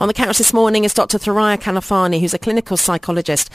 On the couch this morning is Dr. Thoraiya Kanafani, who's a clinical psychologist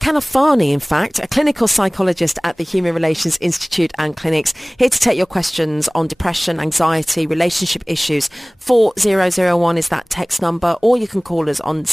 Kanafani, in fact, a clinical psychologist at the Human Relations Institute and Clinics, here to take your questions on depression, anxiety, relationship issues. 4001 is that text number, or you can call us on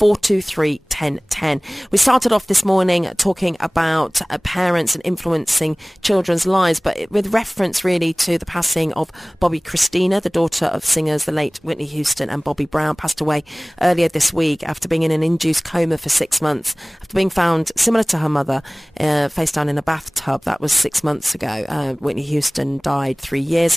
04423 1010. We started off this morning talking about uh, parents and influencing children's lives, but with reference really to the passing of Bobbi Kristina, the daughter of singers the late Whitney Houston and Bobby Brown, passed away earlier this week after being in an induced coma for six months after being found similar to her mother, uh, face down in a bathtub. That was six months ago. Uh, Whitney Houston died three years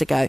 ago.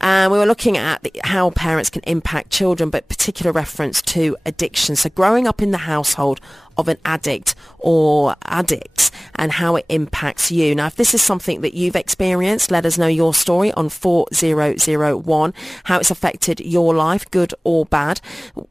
And we were looking at the, how parents can impact children, but particular reference to addiction. So growing up in the household of an addict or addicts and how it impacts you. Now, if this is something that you've experienced, let us know your story on 4001, how it's affected your life, good or bad.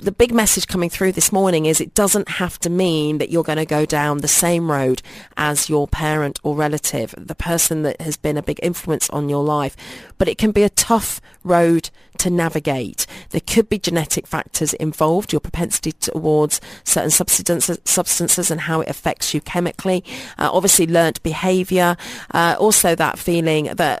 The big message coming through this morning is it doesn't have to mean that you're going to go down the same road as your parent or relative, the person that has been a big influence on your life, but it can be a tough road to navigate. There could be genetic factors involved, your propensity towards certain substances, substances and how it affects you chemically. Uh, obviously, learnt behaviour. Uh, also, that feeling that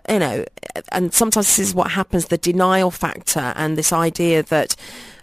you know, and sometimes this is what happens: the denial factor and this idea that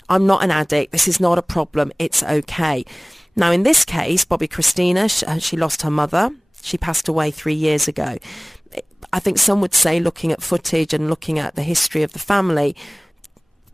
I'm not an addict. This is not a problem. It's okay. Now, in this case, Bobbi Kristina, she, uh, she lost her mother. She passed away three years ago. I think some would say, looking at footage and looking at the history of the family,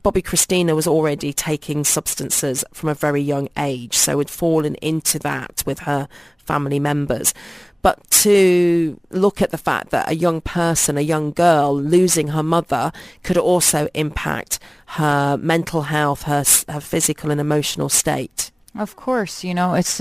Bobbi Kristina was already taking substances from a very young age, so had fallen into that with her family members. But to look at the fact that a young person, a young girl, losing her mother could also impact her mental health, her, her physical and emotional state. Of course, you know, it's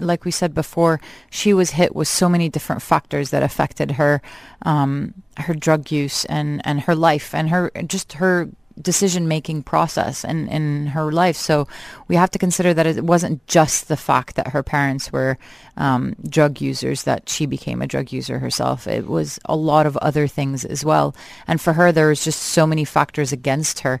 like we said before, she was hit with so many different factors that affected her, um, her drug use and, and her life and her just her decision making process in, in her life. So we have to consider that it wasn't just the fact that her parents were um, drug users that she became a drug user herself. It was a lot of other things as well. And for her, there was just so many factors against her.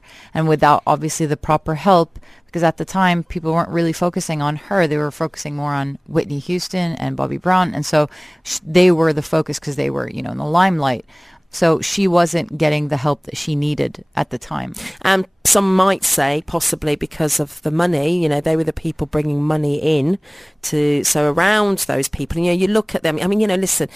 And without obviously the proper help, because at the time people weren't really focusing on her. They were focusing more on Whitney Houston and Bobby Brown. And so sh- they were the focus because they were, you know, in the limelight. So she wasn't getting the help that she needed at the time. And some might say possibly because of the money, you know, they were the people bringing money in to, so around those people, you know, you look at them, I mean, you know, listen,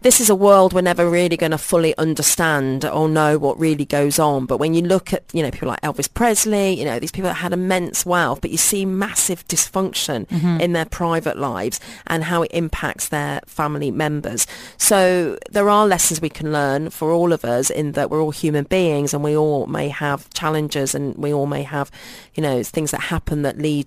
this is a world we're never really going to fully understand or know what really goes on. But when you look at, you know, people like Elvis Presley, you know, these people that had immense wealth, but you see massive dysfunction mm-hmm. in their private lives and how it impacts their family members. So there are lessons we can learn for all of us in that we're all human beings and we all may have challenges and we all may have, you know, things that happen that lead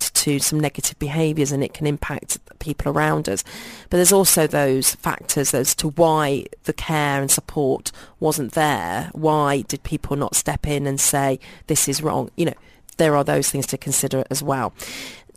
to some negative behaviours and it can impact people around us. But there's also those factors as to why the care and support wasn't there. Why did people not step in and say, this is wrong? You know, there are those things to consider as well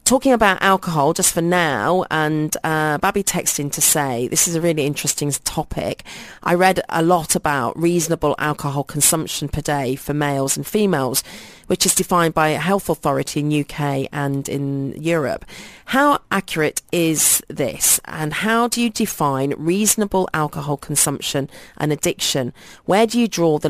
talking about alcohol just for now, and uh, Babby texting to say this is a really interesting topic. I read a lot about reasonable alcohol consumption per day for males and females, which is defined by a health authority in UK and in Europe. How accurate is this, and how do you define reasonable alcohol consumption and addiction? Where do you draw the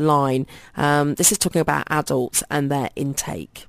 line? Um, this is talking about adults and their intake.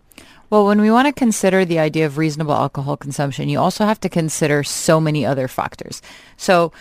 Well, when we want to consider the idea of reasonable alcohol consumption, you also have to consider so many other factors. So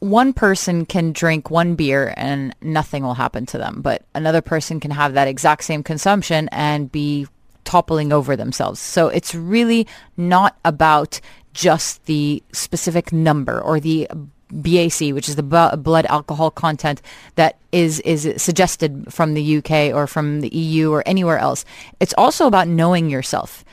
one person can drink one beer and nothing will happen to them, but another person can have that exact same consumption and be toppling over themselves. So it's really not about just the specific number or the BAC, which is the blood alcohol content that is is suggested from the UK or from the EU or anywhere else. It's also about knowing yourself.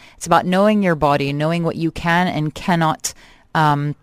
It's about knowing your body, knowing what you can and cannot um,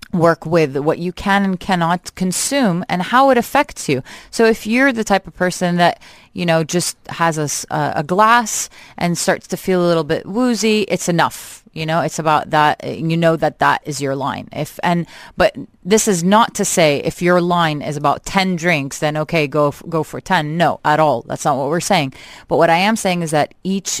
work with, what you can and cannot consume, and how it affects you. So if you're the type of person that you know just has a, a glass and starts to feel a little bit woozy, it's enough You know, it's about that. You know that that is your line. If and but this is not to say if your line is about ten drinks, then okay, go go for ten. No, at all. That's not what we're saying. But what I am saying is that each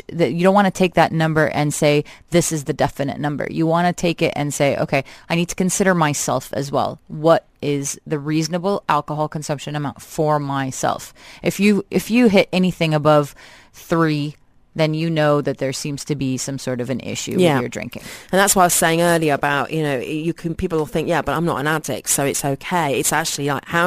that you don't want to take that number and say this is the definite number. You want to take it and say, okay, I need to consider myself as well. What is the reasonable alcohol consumption amount for myself? If you if you hit anything above three then you know that there seems to be some sort of an issue yeah. with your drinking. And that's what I was saying earlier about, you know, you can, people will think, yeah, but I'm not an addict, so it's okay. It's actually like how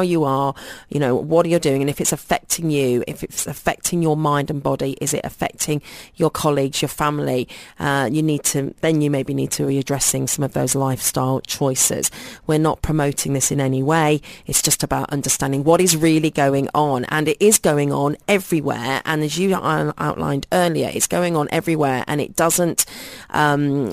you are, you know, what are you doing? And if it's affecting you, if it's affecting your mind and body, is it affecting your colleagues, your family? Uh, you need to, then you maybe need to be addressing some of those lifestyle choices. We're not promoting this in any way. It's just about understanding what is really going on. And it is going on everywhere. And as you outlined earlier, it's going on everywhere and it doesn't um,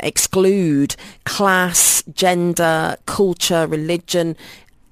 exclude class, gender, culture, religion,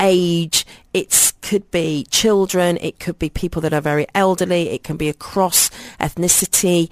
age. It could be children. It could be people that are very elderly. It can be across ethnicity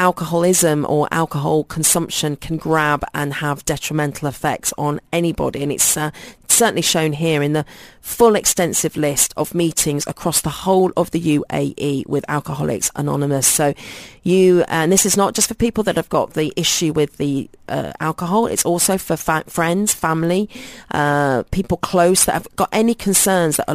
alcoholism or alcohol consumption can grab and have detrimental effects on anybody. And it's uh, certainly shown here in the full extensive list of meetings across the whole of the UAE with Alcoholics Anonymous. So you, and this is not just for people that have got the issue with the uh, alcohol, it's also for fa- friends, family, uh, people close that have got any concerns that are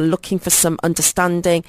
looking for some understanding,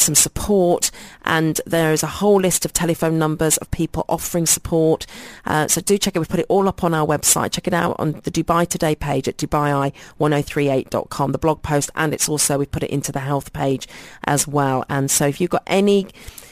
some support and there is a whole list of telephone numbers of people offering support. Uh, so do check it. We put it all up on our website. Check it out on the Dubai Today page at dubai1038.com, the blog post, and it's also, we put it into the health page as well. And so if you've got any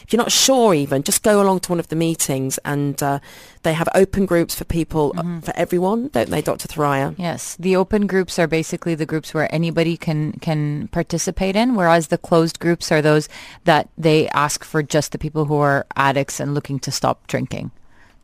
if you're not sure even, just go along to one of the meetings and uh, they have open groups for people, uh, mm-hmm. for everyone, don't they, Dr. Thoraiya? Yes. The open groups are basically the groups where anybody can, can participate in, whereas the closed groups are those that they ask for just the people who are addicts and looking to stop drinking.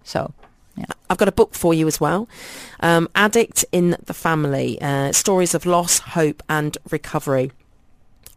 So yeah. I've got a book for you as well. Um, Addict in the Family, uh, Stories of Loss, Hope and Recovery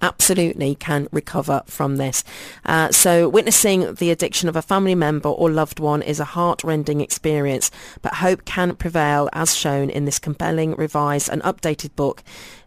absolutely can recover from this. Uh, so witnessing the addiction of a family member or loved one is a heart-rending experience, but hope can prevail as shown in this compelling, revised and updated book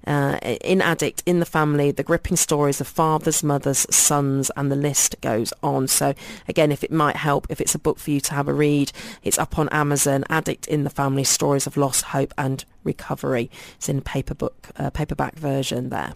uh, in Addict, in the family, the gripping stories of fathers, mothers, sons, and the list goes on. So again, if it might help, if it's a book for you to have a read, it's up on Amazon, Addict in the Family, Stories of Loss, Hope and Recovery. It's in paper book, uh, paperback version there.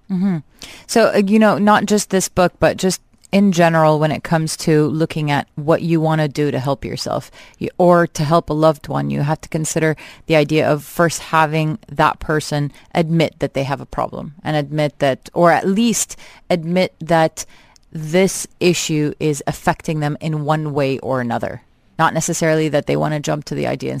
Mm-hmm. So, uh, you know, not just this book, but just in general when it comes to looking at what you want to do to help yourself or to help a loved one, you have to consider the idea of first having that person admit that they have a problem and admit that, or at least admit that this issue is affecting them in one way or another. Not necessarily that they want to jump to the idea and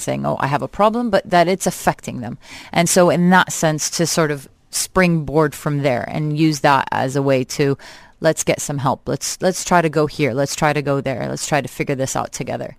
saying, oh, I have a problem, but that it's affecting them. And so in that sense, to sort of springboard from there and use that as a way to let's get some help. Let's let's try to go here. Let's try to go there. Let's try to figure this out together.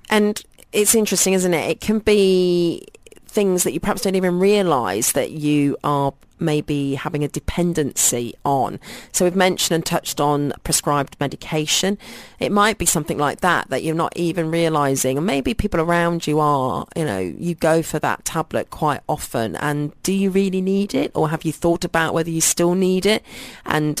And it's interesting, isn't it? It can be things that you perhaps don't even realize that you are maybe having a dependency on. So we've mentioned and touched on prescribed medication. It might be something like that that you're not even realizing. And maybe people around you are, you know, you go for that tablet quite often. And do you really need it? Or have you thought about whether you still need it? And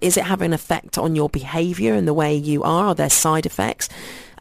is it having an effect on your behavior and the way you are? Are there side effects?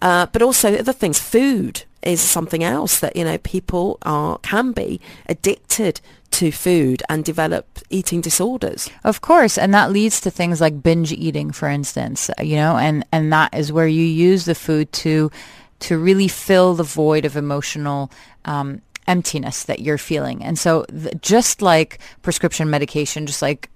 Uh, but also other things, food is something else that, you know, people are, can be addicted to food and develop eating disorders. Of course, and that leads to things like binge eating, for instance, you know, and, and that is where you use the food to to really fill the void of emotional um, emptiness that you're feeling. And so th- just like prescription medication, just like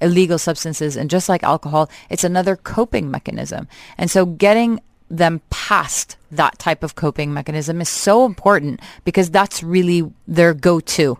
illegal substances and just like alcohol, it's another coping mechanism. And so getting them past that type of coping mechanism is so important because that's really their go-to.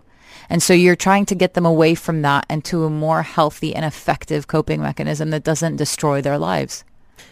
And so you're trying to get them away from that and to a more healthy and effective coping mechanism that doesn't destroy their lives.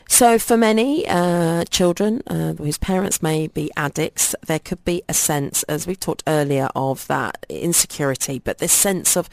So for many uh, children uh, whose parents may be addicts, there could be a sense, as we talked earlier, of that insecurity, but this sense of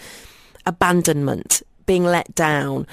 abandonment, being let down,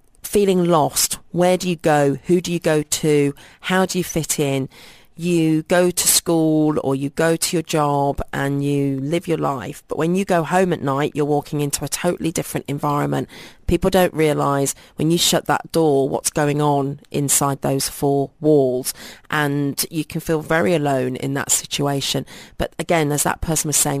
feeling lost. Where do you go? Who do you go to? How do you fit in? you go to school or you go to your job and you live your life. But when you go home at night, you're walking into a totally different environment. People don't realize when you shut that door what's going on inside those four walls and you can feel very alone in that situation. But again, as that person was saying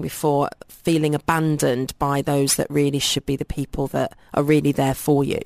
before, feeling abandoned by those that really should be the people that are really there for you.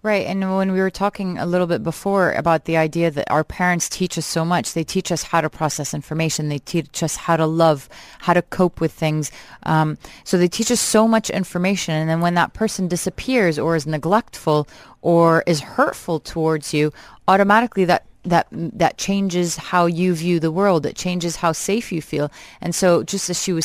Right. And when we were talking a little bit before about the idea that our parents teach us so much, they teach us how to process information. They teach us how to love, how to cope with things. Um, so they teach us so much information. And then when that person disappears or is neglectful or is hurtful towards you, automatically that that that changes how you view the world it changes how safe you feel and so just as she was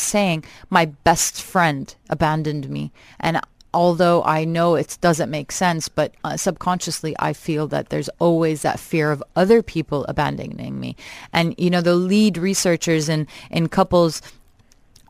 saying my best friend abandoned me and although I know it doesn't make sense, but uh, subconsciously I feel that there's always that fear of other people abandoning me. And, you know, the lead researchers in, in couples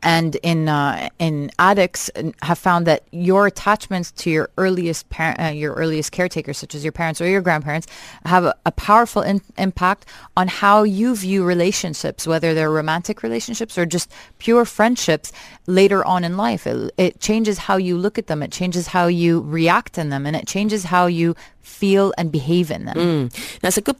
and in uh, in addicts have found that your attachments to your earliest parent, uh, your earliest caretakers, such as your parents or your grandparents, have a, a powerful in- impact on how you view relationships, whether they're romantic relationships or just pure friendships later on in life. It, it changes how you look at them. It changes how you react in them, and it changes how you feel and behave in them. Mm. That's a good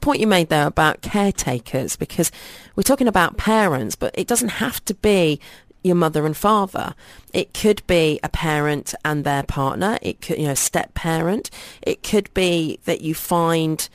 point you made there about caretakers because we're talking about parents, but it doesn't have to be your mother and father. It could be a parent and their partner. It could, you know, step parent. It could be that you find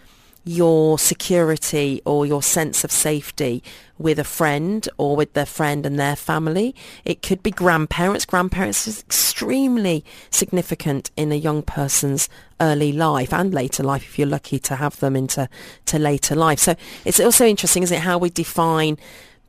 your security or your sense of safety with a friend or with their friend and their family. It could be grandparents. Grandparents is extremely significant in a young person's early life and later life if you're lucky to have them into to later life. So it's also interesting, isn't it, how we define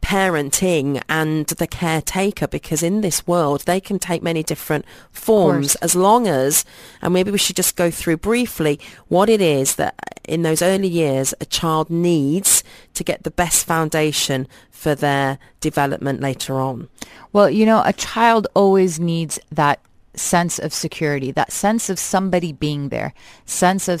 parenting and the caretaker because in this world they can take many different forms as long as and maybe we should just go through briefly what it is that in those early years a child needs to get the best foundation for their development later on. Well you know a child always needs that sense of security, that sense of somebody being there, sense of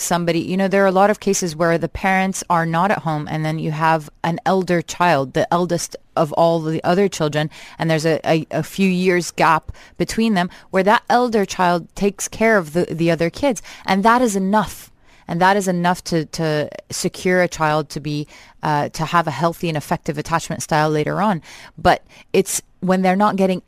somebody, you know, there are a lot of cases where the parents are not at home and then you have an elder child, the eldest of all the other children, and there's a, a, a, few years gap between them where that elder child takes care of the, the other kids. And that is enough and that is enough to, to secure a child to be uh, to have a healthy and effective attachment style later on. But it's when they're not getting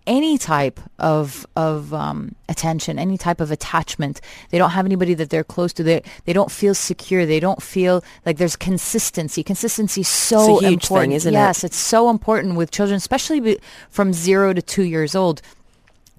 any type of of um, attention, any type of attachment, they don't have anybody that they're close to. They they don't feel secure. They don't feel like there's consistency. Consistency is so important, thing, isn't yes, it? it's so important with children, especially from zero to two years old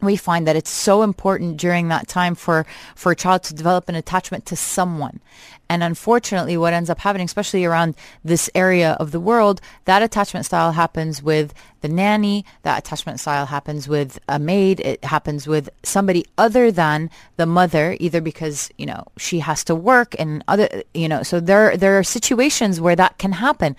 we find that it's so important during that time for, for a child to develop an attachment to someone. And unfortunately, what ends up happening, especially around this area of the world, that attachment style happens with the nanny, that attachment style happens with a maid, it happens with somebody other than the mother, either because, you know, she has to work and other, you know, so there, there are situations where that can happen.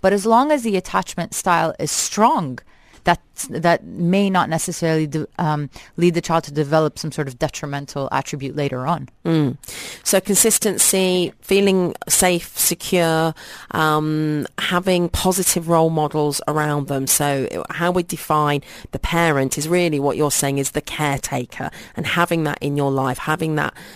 But as long as the attachment style is strong, that that may not necessarily de- um, lead the child to develop some sort of detrimental attribute later on. Mm. So consistency, feeling safe, secure, um, having positive role models around them. So how we define the parent is really what you're saying is the caretaker, and having that in your life, having that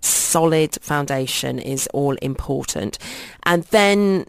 solid foundation is all important. And then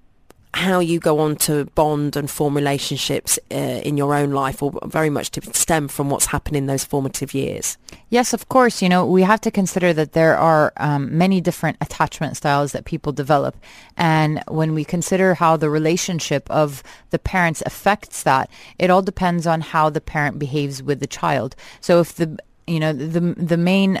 how you go on to bond and form relationships uh, in your own life will very much stem from what's happened in those formative years. Yes, of course. You know, we have to consider that there are um, many different attachment styles that people develop. And when we consider how the relationship of the parents affects that, it all depends on how the parent behaves with the child. So if the you know the the main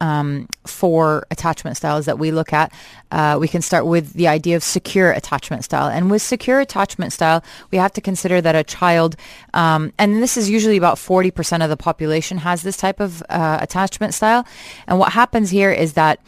um, four attachment styles that we look at uh, we can start with the idea of secure attachment style. And with secure attachment style we have to consider that a child um, and this is usually about 40% of the population has this type of uh, attachment style. And what happens here is that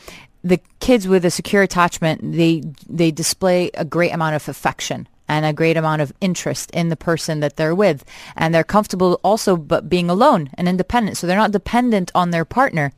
the kids with a secure attachment they they display a great amount of affection and a great amount of interest in the person that they're with. And they're comfortable also but being alone and independent. So they're not dependent on their partner.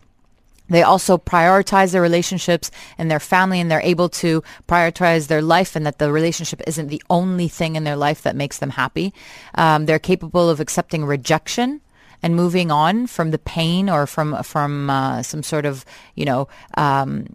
They also prioritize their relationships and their family and they're able to prioritize their life and that the relationship isn't the only thing in their life that makes them happy. Um, they're capable of accepting rejection and moving on from the pain or from from uh, some sort of you know um,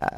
uh,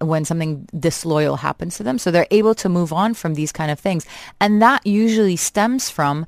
when something disloyal happens to them. So they're able to move on from these kind of things. And that usually stems from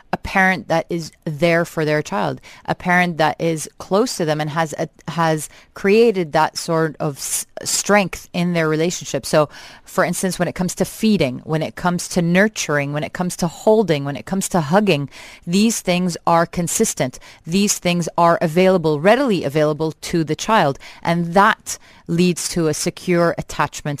parent that is there for their child, a parent that is close to them and has a, has created that sort of s- strength in their relationship. So, for instance, when it comes to feeding, when it comes to nurturing, when it comes to holding, when it comes to hugging, these things are consistent. These things are available, readily available to the child, and that leads to a secure attachment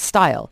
style.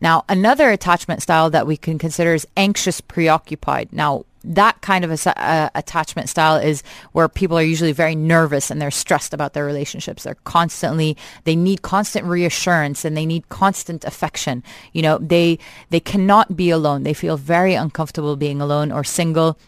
Now, another attachment style that we can consider is anxious preoccupied. Now, that kind of a, uh, attachment style is where people are usually very nervous and they're stressed about their relationships. They're constantly, they need constant reassurance and they need constant affection. You know, they, they cannot be alone. They feel very uncomfortable being alone or single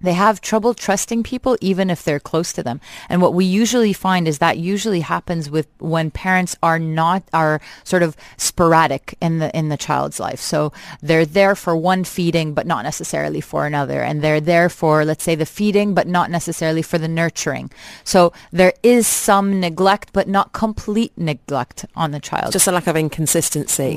they have trouble trusting people even if they're close to them. And what we usually find is that usually happens with when parents are not are sort of sporadic in the in the child's life. So they're there for one feeding but not necessarily for another and they're there for let's say the feeding but not necessarily for the nurturing. So there is some neglect but not complete neglect on the child. Just a lack of inconsistency.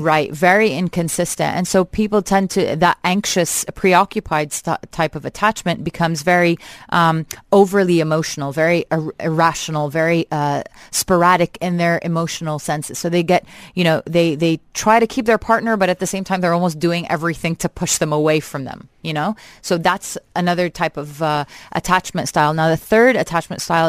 Right, very inconsistent. And so people tend to that anxious preoccupied st- type of attachment becomes very um, overly emotional, very ir- irrational, very uh, sporadic in their emotional senses. So they get, you know, they they try to keep their partner, but at the same time they're almost doing everything to push them away from them. You know, so that's another type of uh, attachment style. Now the third attachment style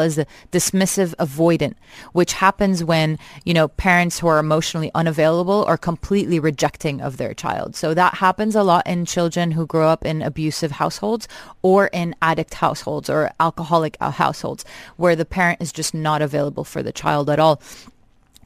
is the dismissive avoidant, which happens when you know parents who are emotionally unavailable or completely rejecting of their child. So that happens a lot in children who grow up in abusive households or in addict households or alcoholic households where the parent is just not available for the child at all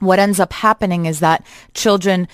what ends up happening is that children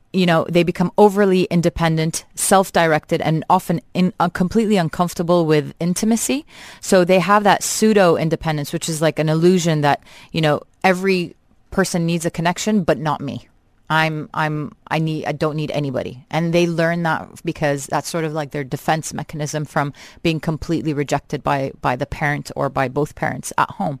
you know, they become overly independent, self-directed, and often in, uh, completely uncomfortable with intimacy. So they have that pseudo independence, which is like an illusion that, you know, every person needs a connection, but not me. I'm I'm I need I don't need anybody. And they learn that because that's sort of like their defense mechanism from being completely rejected by by the parent or by both parents at home.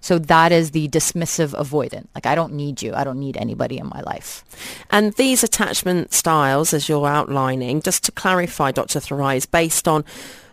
So that is the dismissive avoidant. Like I don't need you. I don't need anybody in my life. And these attachment styles as you're outlining, just to clarify Dr. Thoraiya, is based on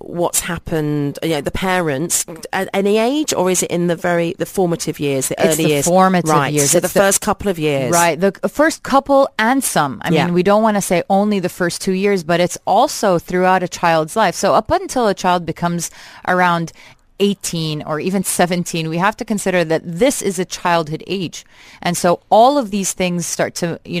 what's happened, you know, the parents at any age, or is it in the very the formative years, the it's early the years? formative right. years. So It's the, first couple of years, Right. The first couple and some. I Yeah. mean, we don't want to say only the first two years, but it's also throughout a child's life. So up until a child becomes around 18 or even 17, we have to consider that this is a childhood age. And so all of these things start to, you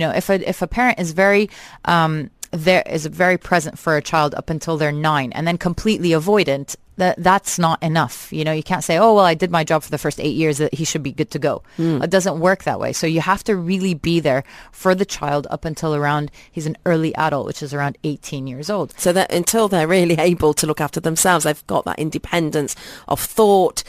know, if a, if a parent is very, um, there is very present for a child up until they're nine and then completely avoidant that that's not enough you know you can't say oh well i did my job for the first eight years that he should be good to go mm. it doesn't work that way so you have to really be there for the child up until around he's an early adult which is around 18 years old So that until they're really able to look after themselves, they've got that independence of thought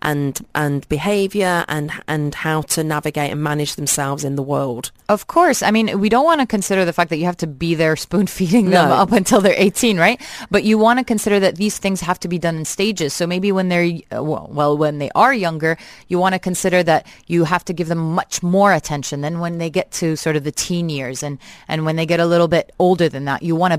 and and behaviour and and how to navigate and manage themselves in the world. Of course. I mean, we don't want to consider the fact that you have to be there spoon feeding them No. up until they're 18, right? But you want to consider that these things have to be done in stages. So maybe when they're, uh, well, well, when they are younger, you want to consider that you have to give them much more attention than when they get to sort of the teen years. And, and when they get a little bit older than that, you want to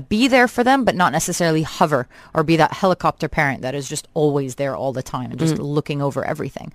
be there for them, but not necessarily hover or be that helicopter parent that is just always there all the time and just looking over everything.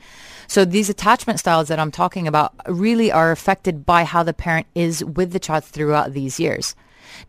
So these attachment styles that I'm talking about really are affected by how the parent is with the child throughout these years.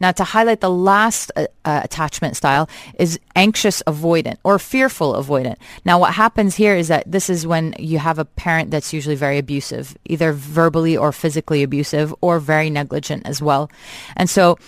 Now, to highlight the last uh, uh, attachment style is anxious avoidant or fearful avoidant. Now, what happens here is that this is when you have a parent that's usually very abusive, either verbally or physically abusive or very negligent as well. And so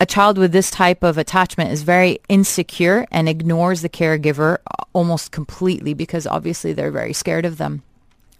a child with this type of attachment is very insecure and ignores the caregiver almost completely because obviously they're very scared of them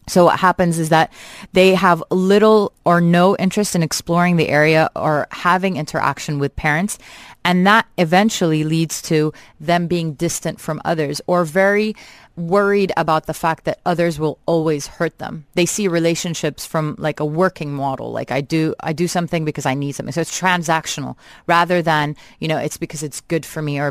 So what happens is that they have little or no interest in exploring the area or having interaction with parents. And that eventually leads to them being distant from others or very worried about the fact that others will always hurt them. They see relationships from like a working model, like I do I do something because I need something. So it's transactional rather than, you know, it's because it's good for me or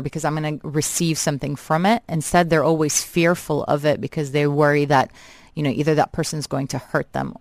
because I'm going to receive something from it. Instead, they're always fearful of it because they worry that, you know, either that person's going to hurt them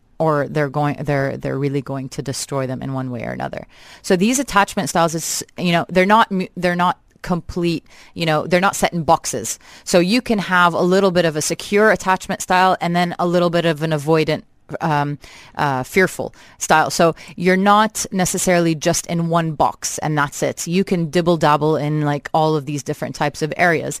or they're going they're they're really going to destroy them in one way or another. So these attachment styles is you know, they're not they're not complete, you know, they're not set in boxes. So you can have a little bit of a secure attachment style and then a little bit of an avoidant um, uh, fearful style. So you're not necessarily just in one box and that's it. You can dibble dabble in like all of these different types of areas.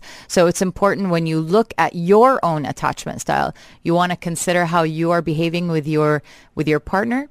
So it's important when you look at your own attachment style, you want to consider how you are behaving with your with your partner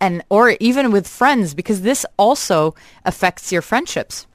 and or even with friends because this also affects your friendships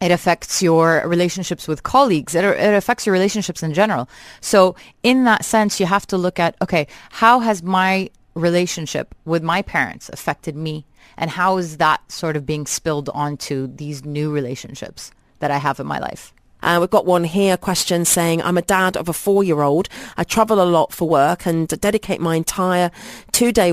it affects your relationships with colleagues. It, it, affects your relationships in general. So in that sense, you have to look at, okay, how has my relationship with my parents affected me? And how is that sort of being spilled onto these new relationships that I have in my life? Uh, we've got one here a question saying, I'm a dad of a four-year-old. I travel a lot for work and dedicate my entire two-day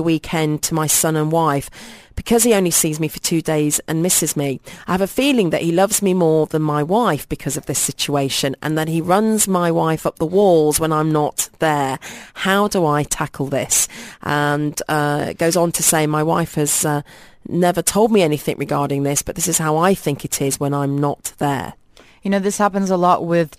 weekend to my son and wife. Because he only sees me for two days and misses me, I have a feeling that he loves me more than my wife because of this situation and that he runs my wife up the walls when I'm not there. How do I tackle this? And uh, it goes on to say, my wife has uh, never told me anything regarding this, but this is how I think it is when I'm not there. You know, this happens a lot with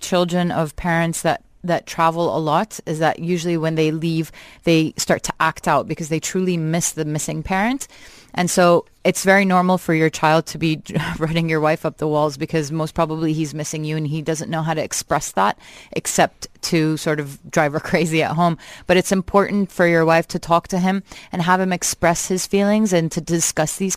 children of parents that that travel a lot is that usually when they leave, they start to act out because they truly miss the missing parent. And so it's very normal for your child to be running your wife up the walls because most probably he's missing you and he doesn't know how to express that except to sort of drive her crazy at home. But it's important for your wife to talk to him and have him express his feelings and to discuss these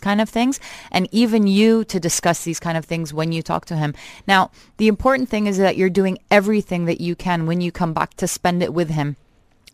kind of things. And even you to discuss these kind of things when you talk to him. Now, the important thing is that you're doing everything that you can when you come back to spend it with him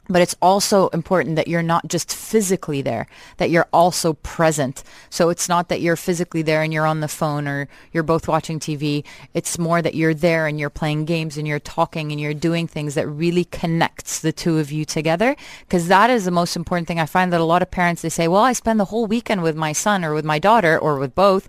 but it's also important that you're not just physically there, that you're also present. So it's not that you're physically there and you're on the phone or you're both watching TV. It's more that you're there and you're playing games and you're talking and you're doing things that really connects the two of you together. Because that is the most important thing. I find that a lot of parents, they say, well, I spend the whole weekend with my son or with my daughter or with both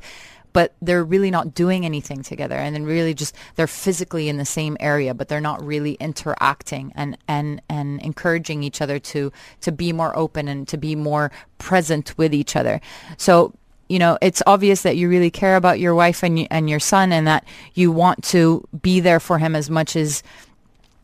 but they're really not doing anything together. And then really just they're physically in the same area but they're not really interacting and and and encouraging each other to to be more open and to be more present with each other. So you know, it's obvious that you really care about your wife and and your son, and that you want to be there for him as much as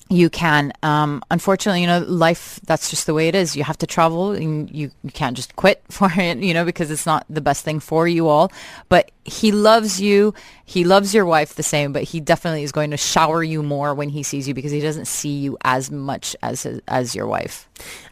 you can. Um, unfortunately, you know, life, that's just the way it is. You have to travel and you, you can't just quit for it, you know, because it's not the best thing for you all. But he loves you. He loves your wife the same, but he definitely is going to shower you more when he sees you because he doesn't see you as much as, as your wife.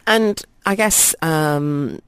And I guess, um,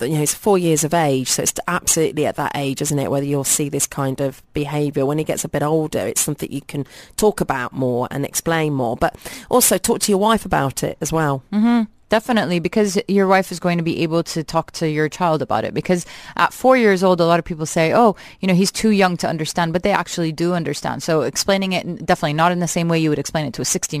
you know, he's four years of age, so it's absolutely at that age, isn't it, whether you'll see this kind of behaviour. When he gets a bit older, it's something you can talk about more and explain more, but also talk to your wife about it as well. Mm-hmm. Definitely, because your wife is going to be able to talk to your child about it. Because at four years old, a lot of people say, oh, you know, he's too young to understand, but they actually do understand. So explaining it, definitely not in the same way you would explain it to a 16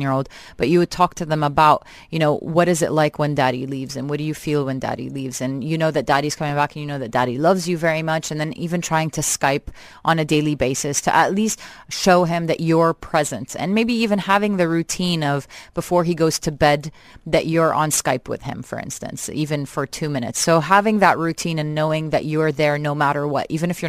year old, but you would talk to them about, you know, what is it like when daddy leaves and what do you feel when daddy leaves? And you know that daddy's coming back and you know that daddy loves you very much. And then even trying to Skype on a daily basis to at least show him that you're present and maybe even having the routine of before he goes to bed that you're on Skype Skype with him, for instance, even for two minutes. So having that routine and knowing that you're there no matter what, even if you're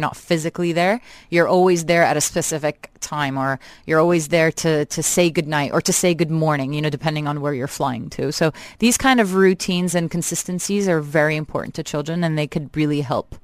not physically there, you're always there at a specific time or you're always there to, to say goodnight or to say good morning, you know, depending on where you're flying to. So these kind of routines and consistencies are very important to children and they could really help.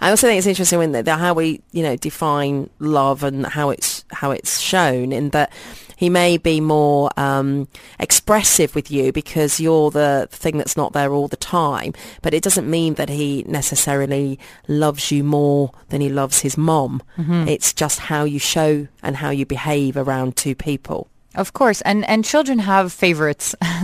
I also think it's interesting when the, how we, you know, define love and how it's how it's shown in that he may be more um, expressive with you because you're the thing that's not there all the time. But it doesn't mean that he necessarily loves you more than he loves his mom. Mm-hmm. It's just how you show and how you behave around two people. Of course, and and children have favorites.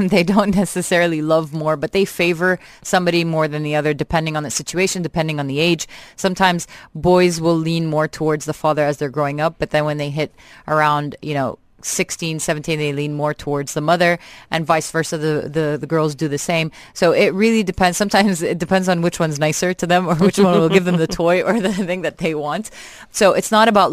they don't necessarily love more, but they favor somebody more than the other depending on the situation, depending on the age. Sometimes boys will lean more towards the father as they're growing up, but then when they hit around, you know, 16, 17, they lean more towards the mother and vice versa. The, the, the girls do the same. So it really depends. Sometimes it depends on which one's nicer to them or which one will give them the toy or the thing that they want. So it's not about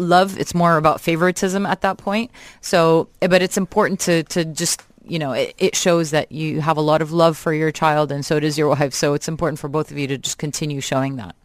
love. It's more about favoritism at that point. So, but it's important to, to just you know, it, it, shows that you have a lot of love for your child and so does your wife. So it's important for both of you to just continue showing that.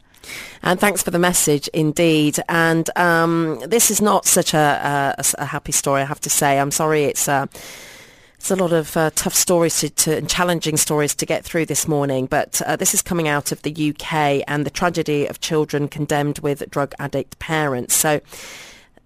And thanks for the message indeed. And um, this is not such a, a, a, happy story, I have to say. I'm sorry it's... Uh, it's a lot of uh, tough stories to, to, and challenging stories to get through this morning, but uh, this is coming out of the UK and the tragedy of children condemned with drug addict parents. So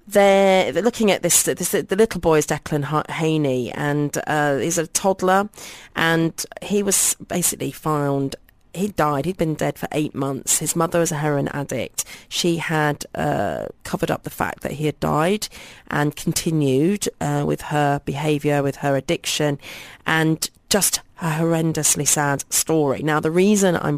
they're, they're looking at this, this, the little boy is Declan Hainey and uh, he's a toddler and he was basically found he died. He'd been dead for eight months. His mother was a heroin addict. She had uh, covered up the fact that he had died and continued uh, with her behaviour, with her addiction, and just a horrendously sad story. Now, the reason I'm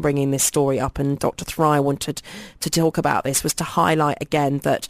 bringing this story up, and Dr. Thoraiya wanted to talk about this, was to highlight again that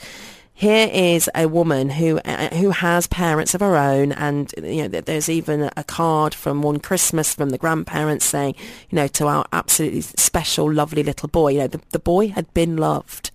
here is a woman who uh, who has parents of her own, and you know there's even a card from one Christmas from the grandparents saying, you know, to our absolutely special, lovely little boy. You know, the, the boy had been loved,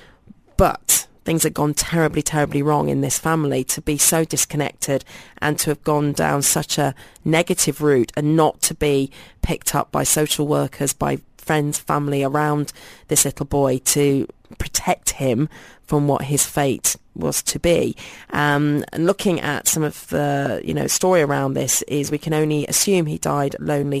but things had gone terribly, terribly wrong in this family to be so disconnected and to have gone down such a negative route and not to be picked up by social workers, by friends, family around this little boy to protect him from what his fate was to be. Um, and looking at some of the, you know, story around this is we can only assume he died lonely,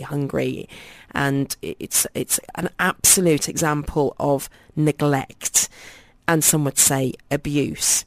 hungry, and it's it's an absolute example of neglect, and some would say abuse.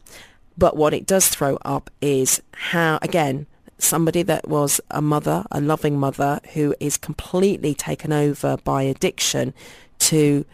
But what it does throw up is how, again, somebody that was a mother, a loving mother, who is completely taken over by addiction to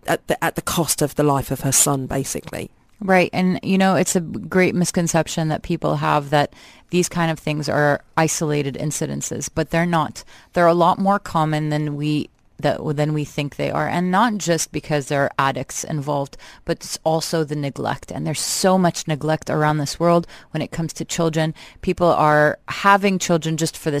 at the, at the cost of the life of her son, basically. Right. And, you know, it's a great misconception that people have that these kind of things are isolated incidences, but they're not. They're a lot more common than we that than we think they are. And not just because there are addicts involved but it's also the neglect. And there's so much neglect around this world when it comes to children. People are having children just for the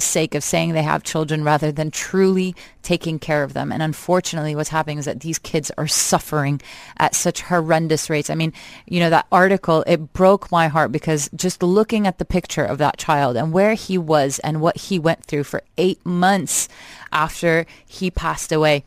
sake of saying they have children rather than truly taking care of them. And unfortunately what's happening is that these kids are suffering at such horrendous rates. I mean you know that article it broke my heart because just looking at the picture of that child and where he was and what he went through for 8 months after he passed away.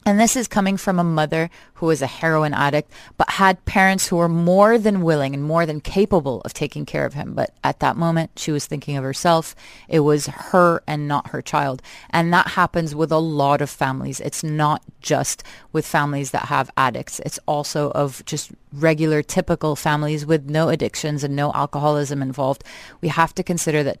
And this is coming from a mother who was a heroin addict, but had parents who were more than willing and more than capable of taking care of him. But at that moment, she was thinking of herself. It was her and not her child. And that happens with a lot of families. It's not just with families that have addicts. It's also of just regular, typical families with no addictions and no alcoholism involved. We have to consider that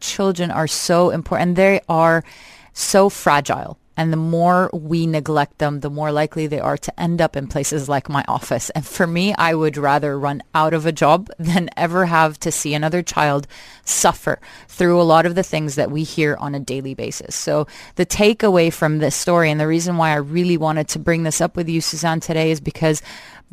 children are so important. They are so fragile. And the more we neglect them, the more likely they are to end up in places like my office. And for me, I would rather run out of a job than ever have to see another child suffer through a lot of the things that we hear on a daily basis. So the takeaway from this story and the reason why I really wanted to bring this up with you, Suzanne, today is because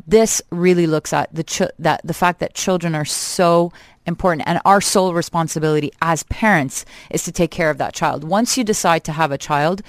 this really looks at the ch- that the fact that children are so important and our sole responsibility as parents is to take care of that child. Once you decide to have a child,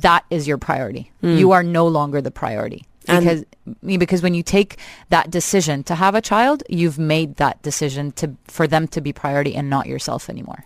that is your priority. Mm. You are no longer the priority. Because and because when you take that decision to have a child, you've made that decision to for them to be priority and not yourself anymore.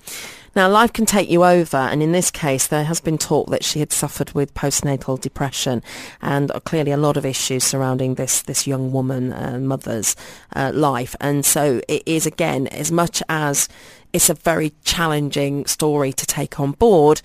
Now, life can take you over, and in this case, there has been talk that she had suffered with postnatal depression, and clearly a lot of issues surrounding this this young woman uh, mother's uh, life. And so, it is again as much as it's a very challenging story to take on board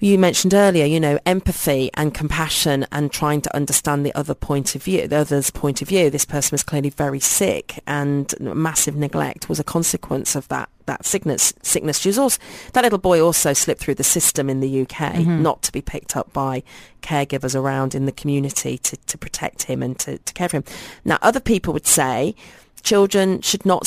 you mentioned earlier, you know, empathy and compassion and trying to understand the other point of view, the other's point of view. This person was clearly very sick and massive neglect was a consequence of that that sickness sickness. She was also that little boy also slipped through the system in the UK, mm-hmm. not to be picked up by caregivers around in the community to, to protect him and to, to care for him. Now other people would say children should not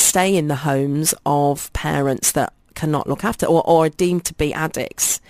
stay in the homes of parents that cannot look after or, or are deemed to be addicts.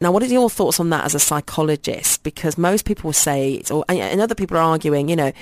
Now, what are your thoughts on that as a psychologist? Because most people will say, or, and other people are arguing, you know,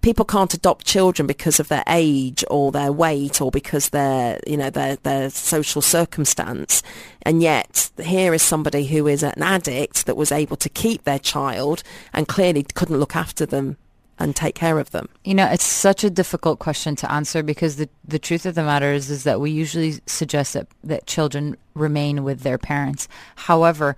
people can't adopt children because of their age or their weight or because their you know their their social circumstance and yet here is somebody who is an addict that was able to keep their child and clearly couldn't look after them and take care of them? You know, it's such a difficult question to answer because the, the truth of the matter is, is that we usually suggest that, that children remain with their parents. However,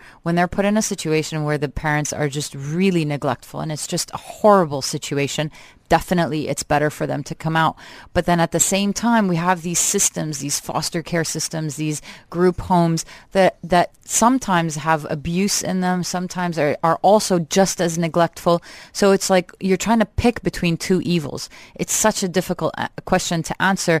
when they're put in a situation where the parents are just really neglectful and it's just a horrible situation, definitely it's better for them to come out. But then at the same time, we have these systems, these foster care systems, these group homes that, that sometimes have abuse in them, sometimes are, are also just as neglectful. So it's like you're trying to pick between two evils. It's such a difficult uh, question to answer,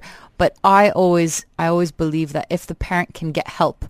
but I always, I always believe that if the parent can get help,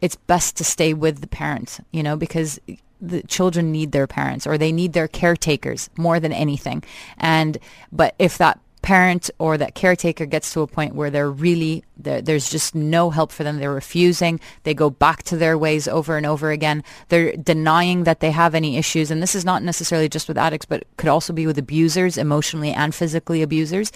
it's best to stay with the parent, you know, because the children need their parents or they need their caretakers more than anything. And but if that parent or that caretaker gets to a point where they're really there's just no help for them. They're refusing. They go back to their ways over and over again. They're denying that they have any issues. And this is not necessarily just with addicts but could also be with abusers emotionally and physically abusers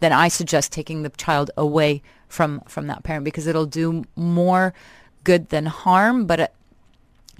then i suggest taking the child away from from that parent because it'll do more good than harm. But uh,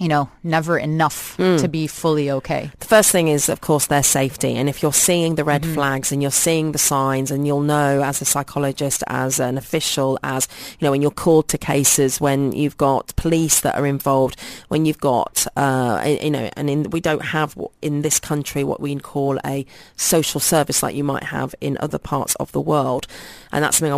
you know, never enough mm. to be fully okay. The first thing is, of course, their safety. And if you're seeing the red mm-hmm. flags and you're seeing the signs and you'll know as a psychologist, as an official, as, you know, when you're called to cases, when you've got police that are involved, when you've got, uh, you know, and in, we don't have in this country what we call a social service like you might have in other parts of the world. And that's something I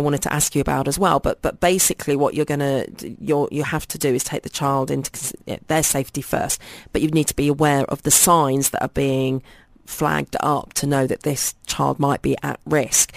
wanted to ask you about as well. But, but basically what you're going to, you you have to do is take the child into their safety first, but you need to be aware of the signs that are being flagged up to know that this child might be at risk.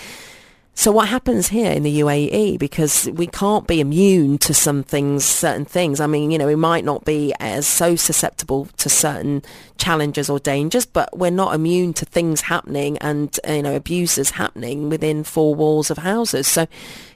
So what happens here in the UAE? Because we can't be immune to some things, certain things. I mean, you know, we might not be as so susceptible to certain challenges or dangers, but we're not immune to things happening and, uh, you know, abuses happening within four walls of houses. So,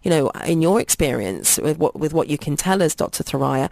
you know, in your experience with what, with what you can tell us, Dr. Thoraiya,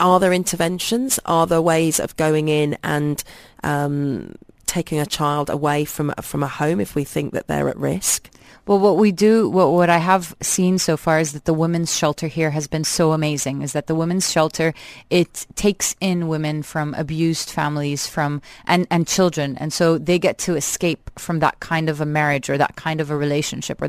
are there interventions? Are there ways of going in and um, taking a child away from from a home if we think that they're at risk? Well, what we do, what, what I have seen so far is that the women's shelter here has been so amazing. Is that the women's shelter it takes in women from abused families, from and and children, and so they get to escape from that kind of a marriage or that kind of a relationship or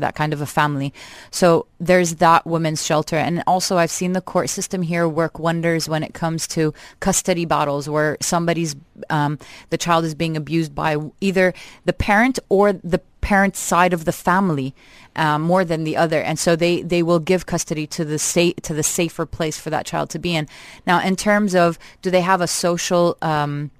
that kind of a family. So there's that women's shelter, and also I've seen the court system here work wonders when it comes to custody battles where somebody's um, the child is being abused by either the parent or the parent's side of the family um, more than the other, and so they they will give custody to the state to the safer place for that child to be in. Now, in terms of do they have a social um,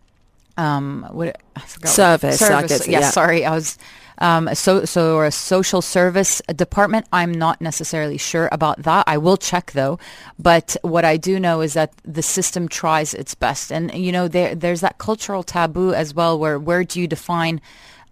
um, what I forgot service? What, service. Guess, yeah, yeah, sorry, I was. Um, so, so or a social service department. I'm not necessarily sure about that. I will check though. But what I do know is that the system tries its best, and you know, there there's that cultural taboo as well. Where where do you define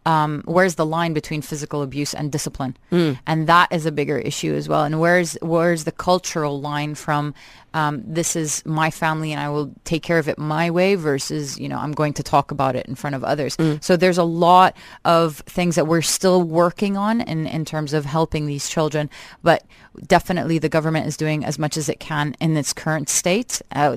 um, where's the line between physical abuse and discipline? Mm. And that is a bigger issue as well. And where's where's the cultural line from um, this is my family and I will take care of it my way versus, you know, I'm going to talk about it in front of others. Mm. So there's a lot of things that we're still working on in, in terms of helping these children. But definitely the government is doing as much as it can in its current state. Uh,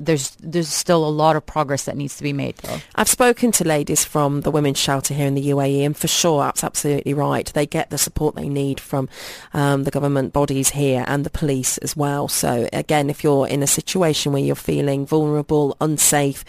there's there's still a lot of progress that needs to be made. Though. I've spoken to ladies from the women's shelter here in the UAE, and for sure, that's absolutely right. They get the support they need from um, the government bodies here and the police as well. So again, if you're in a situation where you're feeling vulnerable, unsafe,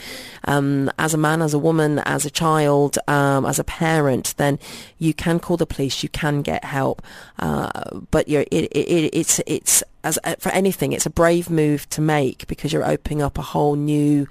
um, as a man, as a woman, as a child, um, as a parent, then you can call the police. You can get help, uh, but it, it, it's it's as uh, for anything, it's a brave move to make because you're opening up a whole new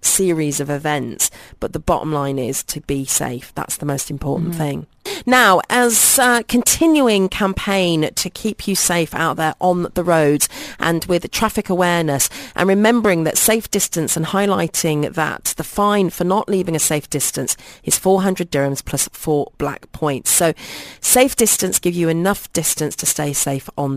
series of events. But the bottom line is to be safe. That's the most important mm-hmm. thing. Now, as a continuing campaign to keep you safe out there on the roads and with traffic awareness and remembering that safe distance and highlighting that the fine for not leaving a safe distance is 400 dirhams plus four black points. So safe distance gives you enough distance to stay safe on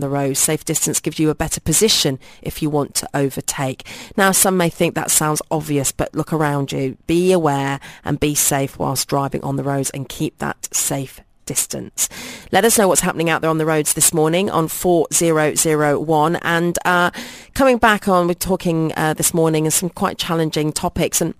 the road. Safe distance gives you a better position if you want to overtake. Now, some may think that sounds obvious, but look around you. Be aware and be safe whilst driving on the roads and keep that safe distance. Let us know what's happening out there on the roads this morning on 4001. And uh, coming back on, we're talking uh, this morning and some quite challenging topics. And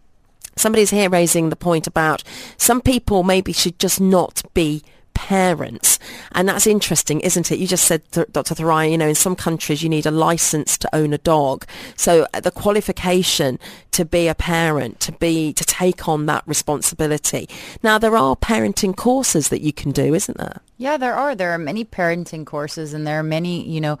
somebody's here raising the point about some people maybe should just not be parents. And that's interesting, isn't it? You just said, Dr. Thoraiya, you know, in some countries you need a license to own a dog. So uh, the qualification to be a parent, to be, to take on that responsibility. Now, there are parenting courses that you can do, isn't there? Yeah, there are. There are many parenting courses and there are many, you know,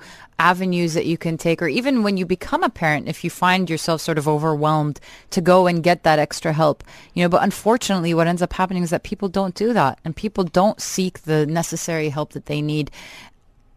avenues that you can take or even when you become a parent, if you find yourself sort of overwhelmed to go and get that extra help, you know, but unfortunately what ends up happening is that people don't do that and people don't seek the necessary help that they need.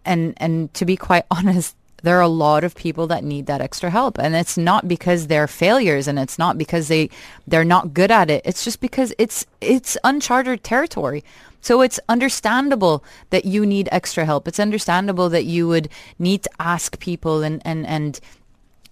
And, and to be quite honest, there are a lot of people that need that extra help and it's not because they're failures and it's not because they they're not good at it it's just because it's it's uncharted territory so it's understandable that you need extra help. It's understandable that you would need to ask people and, and, and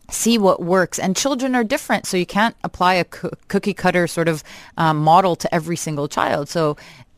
see what works. And children are different, so you can't apply a co- cookie cutter sort of um, model to every single child. So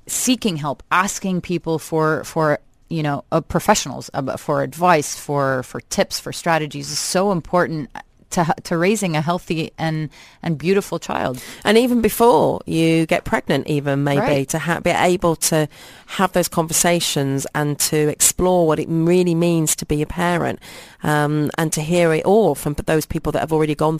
seeking help, asking people for for you know uh, professionals uh, for advice, for for tips, for strategies is so important to to raising a healthy and and beautiful child. And even before you get pregnant, even maybe right. to ha- be able to have those conversations and to explore what it really means to be a parent um, and to hear it all from those people that have already gone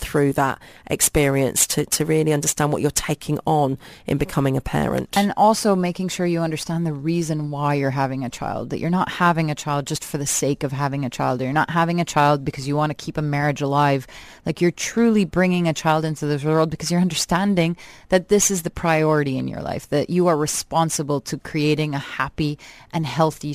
through that experience to, to really understand what you're taking on in becoming a parent. And also making sure you understand the reason why you're having a child, that you're not having a child just for the sake of having a child, or you're not having a child because you want to keep a marriage alive like you're truly bringing a child into this world because you're understanding that this is the priority in your life, that you are responsible to creating a happy and healthy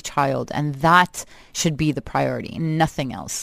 child. And that should be the priority, nothing else.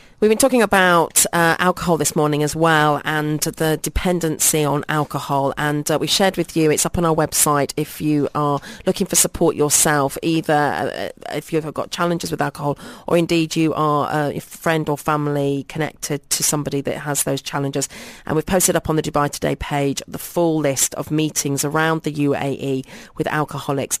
We've been talking about uh, alcohol this morning as well and the dependency on alcohol. And uh, we shared with you, it's up on our website if you are looking for support yourself, either uh, if you've got challenges with alcohol or indeed you are a friend or family connected to somebody that has those challenges. And we've posted up on the Dubai Today page the full list of meetings around the UAE with Alcoholics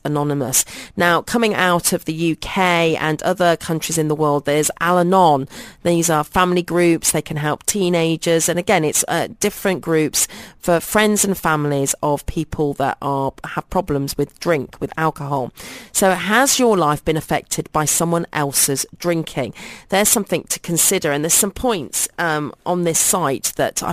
Anonymous. Now, coming out of the UK and other countries in the world, there's Al-Anon. These these are family groups. They can help teenagers. And again, it's uh, different groups for friends and families of people that are have problems with drink, with alcohol. So has your life been affected by someone else's drinking? There's something to consider. And there's some points um, on this site that I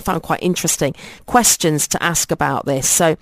found quite interesting. Questions to ask about this. So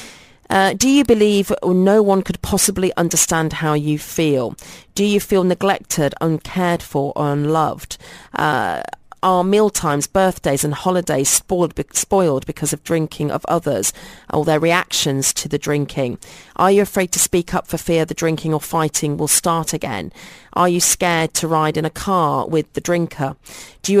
uh, do you believe no one could possibly understand how you feel? Do you feel neglected, uncared for, or unloved? Uh, are mealtimes, birthdays and holidays spoiled, spoiled because of drinking of others or their reactions to the drinking? Are you afraid to speak up for fear the drinking or fighting will start again? Are you scared to ride in a car with the drinker? Do you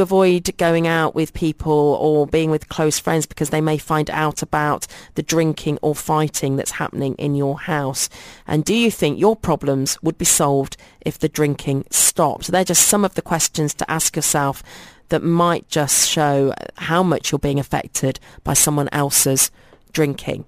avoid going out with people or being with close friends because they may find out about the drinking or fighting that's happening in your house? And do you think your problems would be solved if the drinking stopped? They're just some of the questions to ask yourself that might just show how much you're being affected by someone else's drinking.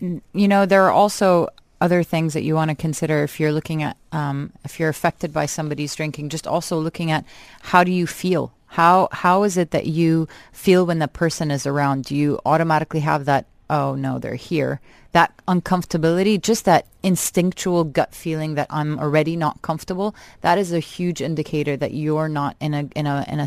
You know, there are also other things that you want to consider if you're looking at um, if you're affected by somebody's drinking. Just also looking at how do you feel? How how is it that you feel when the person is around? Do you automatically have that? Oh no, they're here. That uncomfortability, just that instinctual gut feeling that I'm already not comfortable, that is a huge indicator that you're not in a in a in a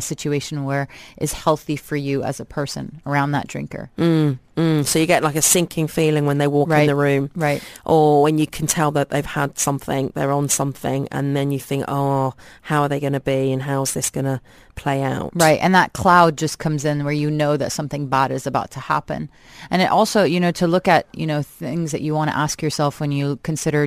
situation where is healthy for you as a person around that drinker. Mm, mm. So you get like a sinking feeling when they walk right. in the room, right? Or when you can tell that they've had something, they're on something, and then you think, oh, how are they going to be, and how's this going to play out? Right, and that cloud just comes in where you know that something bad is about to happen, and it also, you know, to look at, you know things that you want to ask yourself when you consider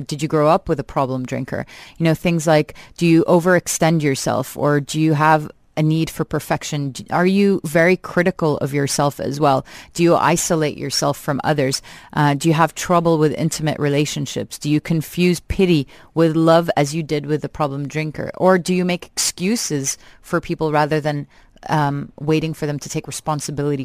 did you grow up with a problem drinker? You know, things like do you overextend yourself or do you have a need for perfection? Are you very critical of yourself as well? Do you isolate yourself from others? Uh, do you have trouble with intimate relationships? Do you confuse pity with love as you did with the problem drinker? Or do you make excuses for people rather than um, waiting for them to take responsibility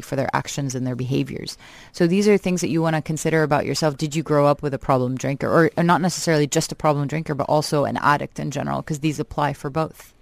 for their actions and their behaviors. So these are things that you want to consider about yourself. Did you grow up with a problem drinker or, or not necessarily just a problem drinker, but also an addict in general? Because these apply for both.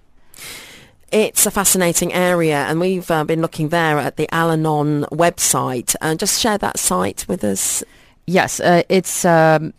It's a fascinating area, and we've uh, been looking there at the Al-Anon website. And uh, just share that site with us. Yes, uh, it's um,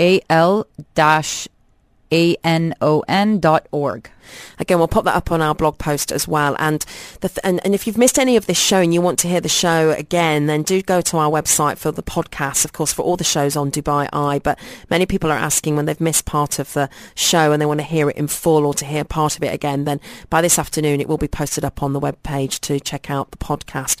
www.al-anon.org. Again, we'll pop that up on our blog post as well. And, th- and, and if you've missed any of this show and you want to hear the show again, then do go to our website for the podcast, of course, for all the shows on Dubai Eye. But many people are asking when they've missed part of the show and they want to hear it in full or to hear part of it again, then by this afternoon it will be posted up on the web page to check out the podcast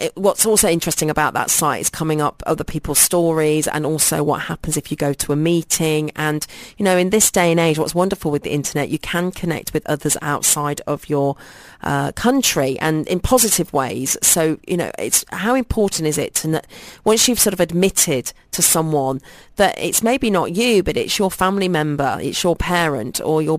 it, what's also interesting about that site is coming up other people's stories and also what happens if you go to a meeting. And, you know, in this day and age, what's wonderful with the internet, you can connect with others outside of your uh, country and in positive ways. So, you know, it's how important is it to, once you've sort of admitted to someone that it's maybe not you, but it's your family member, it's your parent or your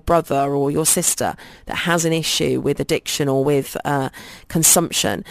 brother or your sister that has an issue with addiction or with uh, consumption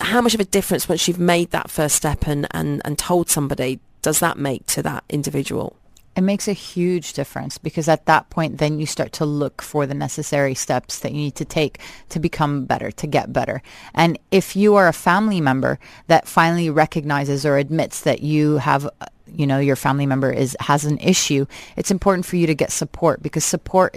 how much of a difference once you've made that first step and, and, and told somebody does that make to that individual? It makes a huge difference because at that point, then you start to look for the necessary steps that you need to take to become better, to get better. And if you are a family member that finally recognizes or admits that you have you know your family member is has an issue it's important for you to get support because support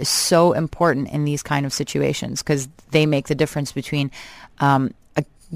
is so important in these kind of situations because they make the difference between um,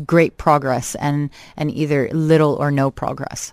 great progress and, and either little or no progress.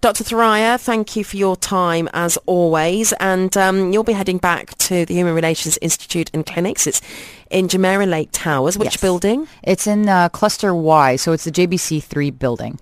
Dr. Thoraiya, thank you for your time as always. And um, you'll be heading back to the Human Relations Institute and Clinics. It's in Jumeirah Lake Towers. Which yes. building? It's in uh, Cluster Y, so it's the JBC3 building.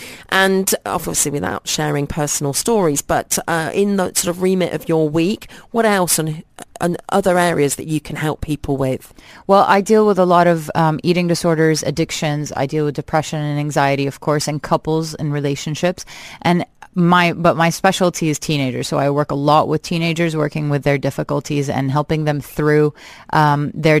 And obviously without sharing personal stories, but uh, in the sort of remit of your week, what else and, and other areas that you can help people with? Well, I deal with a lot of um, eating disorders, addictions. I deal with depression and anxiety, of course, and couples and relationships. And my but my specialty is teenagers so i work a lot with teenagers working with their difficulties and helping them through um, their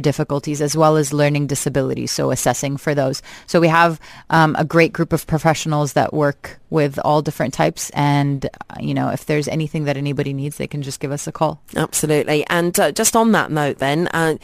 difficulties as well as learning disabilities so assessing for those. So we have um, a great group of professionals that work with all different types and uh, you know if there's anything that anybody needs they can just give us a call. Absolutely. And uh, just on that note then uh,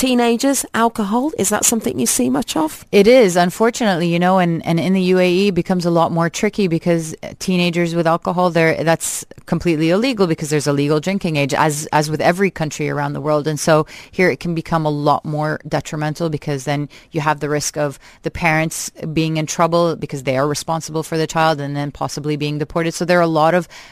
teenagers, alcohol, is that something you see much of? It is, unfortunately, you know, and, and in the UAE it becomes a lot more tricky because teenagers with alcohol, there that's completely illegal because there's a legal drinking age, as as with every country around the world. And so here it can become a lot more detrimental because then you have the risk of the parents being in trouble because they are responsible for the child and then possibly being deported. So there are a lot of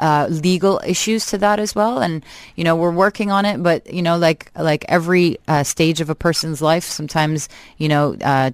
uh, legal issues to that as well. And, you know, we're working on it, but, you know, like like every uh, state stage of a person's life. Sometimes, you know, uh,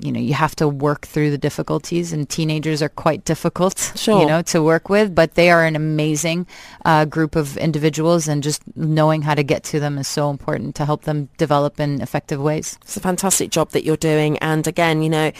you know, you have to work through the difficulties, and teenagers are quite difficult, sure. you know, to work with. But they are an amazing uh, group of individuals, and just knowing how to get to them is so important to help them develop in effective ways. It's a fantastic job that you're doing, and again, you know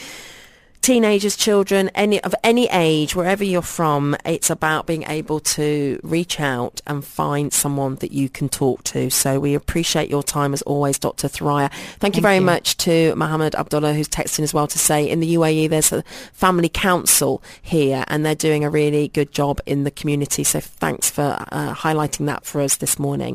teenagers, children, any of any age, wherever you're from, it's about being able to reach out and find someone that you can talk to. So we appreciate your time as always, Dr. Thoraiya. Thank, Thank you very you. much to Mohammed Abdullah, who's texting as well to say in the UAE there's a family council here and they're doing a really good job in the community. So thanks for uh, highlighting that for us this morning.